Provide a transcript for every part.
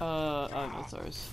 Uh, oh, that's ours.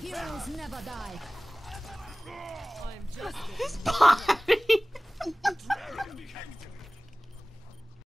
Heroes never die.